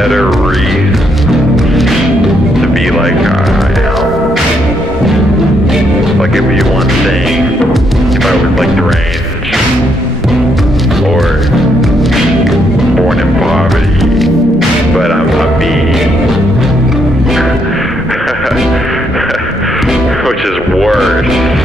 better reason to be like I am. Like it'd be one thing if I was like deranged or born in poverty, but I'm a me. Which is worse.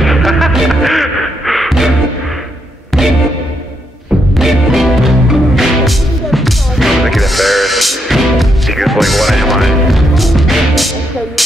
Because like what I?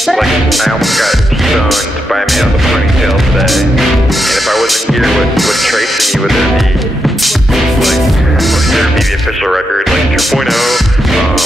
Like I almost got T-boned by a man with a ponytail today. And if I wasn't here with, with Tracy, would there be like would there be the official record like 2.0? Um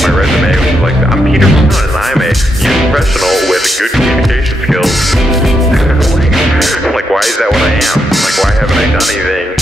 my resume was like I'm Peter Brown and I'm a youth professional with good communication skills. like why is that what I am? Like why haven't I done anything?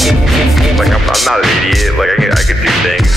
Like I'm, I'm not an idiot. Like I could, I could do things,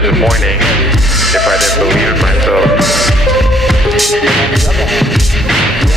disappointing if I didn't believe in myself.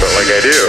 But like I do.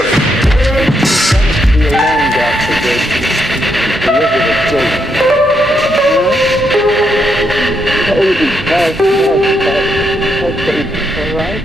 All right?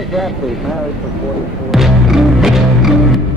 Exactly, married for 44 years.